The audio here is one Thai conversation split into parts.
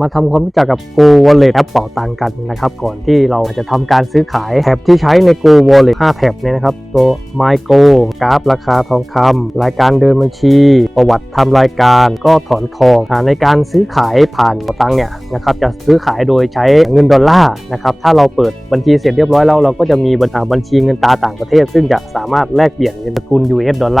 มาทำความรู้จักกับ Go Wallet แอปเป่าตังกันนะครับ ก่อนที่เราจะทำการซื้อขายแท็บที่ใช้ใน Go Wallet 5 แท็บเนี่ยนะครับ ตัว My Go กราฟราคาทองคำรายการเดินบัญชี ประวัติทำรายการก็ถอนทองในการซื้อขายผ่านเป่าตังเนี่ยนะครับจะซื้อขายโดยใช้เงินดอลลาร์นะครับถ้าเราเปิดบัญชีเสร็จเรียบร้อยแล้วเราก็จะมีบัญชีเงินตราต่างประเทศ ซึ่งจะสามารถแลกเปลี่ยนเงินสกุล US ดอลล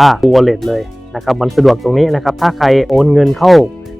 าร์ Go Wallet เลยนะครับมันสะดวกตรงนี้นะครับถ้าใครโอนเงินเข้า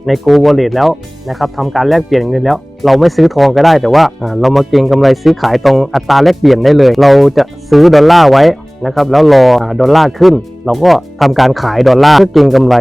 ใน Go Wallet แล้วนะครับทำการแลกเปลี่ยนเงินแล้ว เราไม่ซื้อทองก็ได้แต่ว่าอ่าเรามาเก็งกำไรซื้อขายตรงอัตราแลกเปลี่ยนได้เลย เราจะซื้อดอลลาร์ไว้นะครับแล้วรออดอลลาร์ขึ้น เราก็ทำการขายดอลลาร์เพื่อเก็งกำไร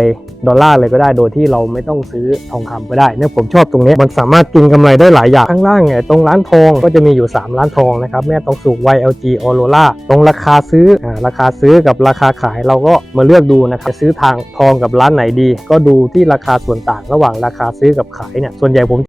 ดอลลาร์เลยก็ได้โดยที่เราไม่ต้องซื้อทองคำก็ได้เนี่ยผมชอบตรงนี้มันสามารถกินกำไรได้หลายอย่างข้างล่างเนี่ยตรงร้านทองก็จะมีอยู่ 3 ร้านทองนะครับแม่ตองสุก YLG Aurora ตรงราคาซื้ออราคาซื้อกับราคาขายเราก็มาเลือกดูนะครับจะซื้อทางทองกับร้านไหนดี ก็ดูที่ราคาส่วนต่างระหว่างราคาซื้อกับขายเนี่ยส่วนใหญ่ผม